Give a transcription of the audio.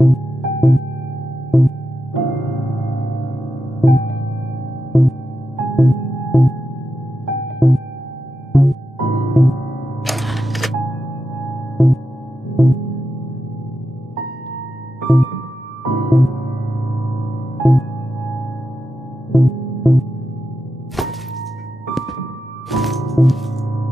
you